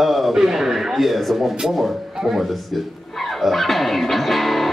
Um, yeah, so one, one more. One more. This is good. Uh,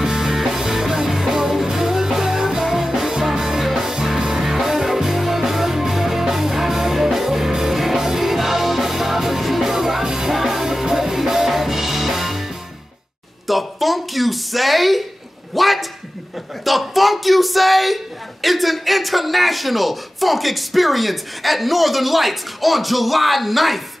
The funk you say? What? The funk you say? It's an international funk experience at Northern Lights on July 9th.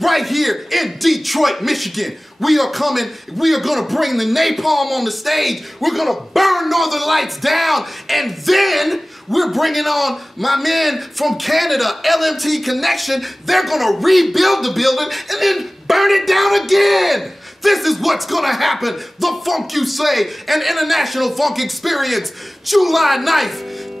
Right here in Detroit, Michigan. We are coming, we are gonna bring the napalm on the stage. We're gonna burn Northern Lights down, and then we're bringing on my men from Canada, LMT Connection. They're gonna rebuild the building and then burn it down again. This is what's gonna happen. The Funk You Say, an international funk experience. July 9th,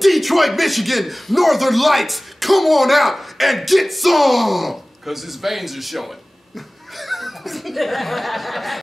Detroit, Michigan, Northern Lights. Come on out and get some. Because his veins are showing.